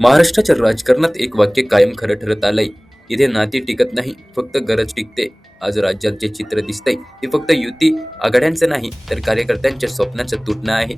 महाराष्ट्राच्या राजकारणात एक वाक्य कायम खरं ठरत आलंय. इथे नाती टिकत नाही फक्त गरज टिकते. आज राज्यात जे चित्र दिसतंय ते फक्त युती आघाड्यांचं नाही तर कार्यकर्त्यांच्या स्वप्नाचं तुटणं आहे.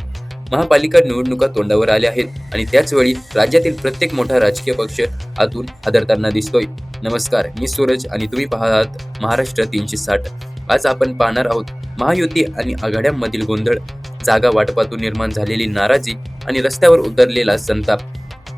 महापालिका निवडणुका तोंडावर आल्या आहेत आणि त्याच वेळी राज्यातील प्रत्येक मोठा राजकीय पक्ष आतून हादरताना दिसतोय. नमस्कार मी सूरज आणि तुम्ही पाहत महाराष्ट्र तीनशे साठ. आज आपण पाहणार आहोत महायुती आणि आघाड्यांमधील गोंधळ. जागा वाटपातून निर्माण झालेली नाराजी आणि रस्त्यावर उतरलेला संताप.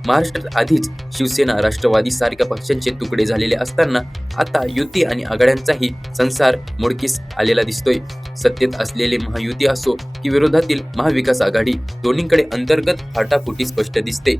महाराष्ट्रात आधीच शिवसेना राष्ट्रवादी सारख्या पक्षांचे तुकडे झालेले असताना आता युती आणि आघाड्यांचाही संसार मोडकीस आलेला दिसतोय. सत्तेत असलेले महायुती असो की विरोधातील महाविकास आघाडी दोन्हीकडे अंतर्गत फाटाफुटी स्पष्ट दिसते.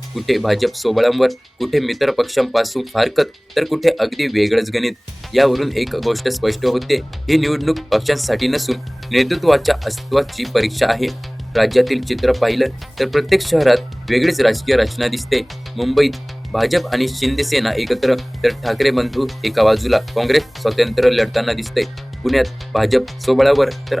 कुठे भाजप सोबळांवर कुठे मित्र पक्षांपासून फारकत तर कुठे अगदी वेगळंच गणित. यावरून एक गोष्ट स्पष्ट होते. ही निवडणूक पक्षांसाठी नसून नेतृत्वाच्या अस्तित्वाची परीक्षा आहे. राज्यातील चित्र पाहिलं तर प्रत्येक शहरात वेगळीच राजकीय रचना दिसते. मुंबईत भाजप आणि शिंदे सेना एकत्र तर ठाकरे बंधू एका बाजूला काँग्रेस स्वतंत्र लढताना दिसते. पुण्यात भाजप सोबळावर तर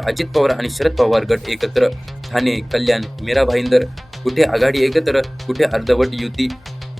अजित पवार आणि शरद पवार गट एकत्र. ठाणे कल्याण मीरा भाईंदर कुठे आघाडी एकत्र कुठे अर्धवट युती.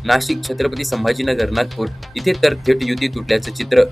नाशिक छत्रपती संभाजीनगर नागपूर इथे तर थेट युती तुटल्याचं चित्र.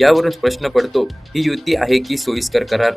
यावरून प्रश्न पडतो ही युती आहे की सोयीस्कर करार?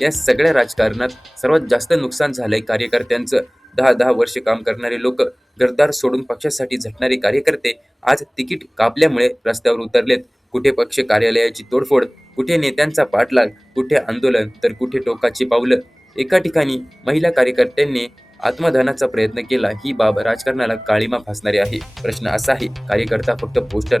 या सगळ्या राजकारणात सर्वात जास्त नुकसान झालंय कार्यकर्त्यांचं. दहा दहा वर्ष काम करणारे लोक घरदार सोडून पक्षासाठी झटणारे कार्यकर्ते आज तिकीट कापल्यामुळे रस्त्यावर उतरलेत. कुठे पक्ष कार्यालयाची तोडफोड कुठे नेत्यांचा पाठलाग कुठे आंदोलन तर कुठे टोकाची पावलं. एका ठिकाणी महिला कार्यकर्त्यांनी आत्मदानाचा प्रयत्न केला ही बाब राजकारणाला काळीमा फासणारी आहे. प्रश्न असा आहे कार्यकर्ता फक्त पोस्टर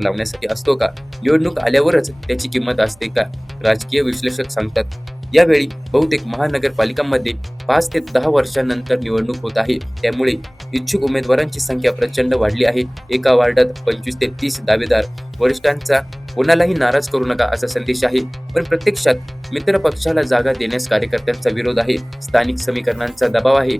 लावण्यासाठी असतो का? निवडणूक आल्यावरच त्याची किंमत असते का? राजकीय विश्लेषक सांगतात यावेळी बहुतेक महानगरपालिकांमध्ये पाच ते दहा वर्षांनंतर निवडणूक होत आहे. त्यामुळे इच्छुक उमेदवारांची संख्या प्रचंड वाढली आहे. एका वार्डात पंचवीस ते तीस दावेदार वरिष्ठांचा कोणालाही नाराज करू नका असा संदेश आहे. पण प्रत्यक्षात मित्र पक्षाला जागा देण्यास कार्यकर्त्यांचा विरोध आहे. स्थानिक समीकरणांचा दबाव आहे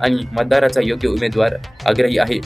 आणि मतदाराचा योग्य उमेदवार आग्रही आहे.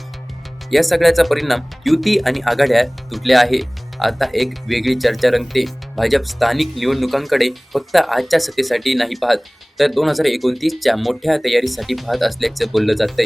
या सगळ्याचा परिणाम युती आणि आघाड्या तुटल्या आहे. आता एक वेगळी चर्चा रंगते. भाजप स्थानिक निवडणुकांकडे फक्त आजच्या सत्तेसाठी नाही पाहत तर दोन हजार एकोणतीसच्या मोठ्या तयारीसाठी पाहत असल्याचं बोललं जातंय.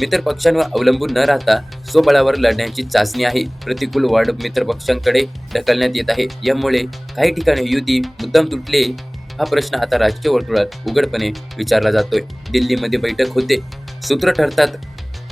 मित्र पक्षांवर अवलंबून न राहता स्वबळावर लढण्याची चाचणी आहे. प्रतिकूल वाढ मित्र पक्षांकडे ढकलण्यात येत आहे. यामुळे काही ठिकाणी युती मुद्दाम तुटले हा प्रश्न आता राजकीय वर्तुळात उघडपणे विचारला जातोय. दिल्लीमध्ये बैठक होते. सूत्र ठरतात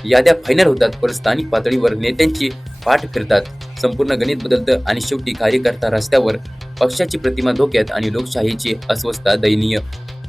याद्या फायनल होतात पण स्थानिक पातळीवर नेत्यांची पाठ फिरतात. संपूर्ण गणित बदलतं आणि शेवटी कार्यकर्ता रस्त्यावर पक्षाची प्रतिमा धोक्यात आणि लोकशाहीची अस्वस्थता दयनीय.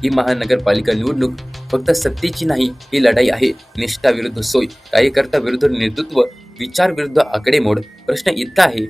ही महानगरपालिका निवडणूक फक्त सत्तेची नाही ही लढाई आहे. निष्ठा विरुद्ध सोय कार्यकर्ता विरुद्ध नेतृत्व विचार विरुद्ध आकडेमोड प्रश्न इतका आहे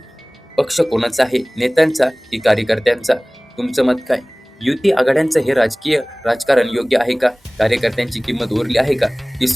पक्ष कोणाचा आहे नेत्यांचा की कार्यकर्त्यांचा? तुमचं मत काय? युती आघाड्यांचं हे राजकीय राजकारण योग्य आहे का? कार्यकर्त्यांची किंमत उरली आहे का? की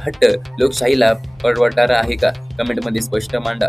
हट्ट लोकशाहीला परवडणारा आहे का? कमेंटमध्ये स्पष्ट मांडा.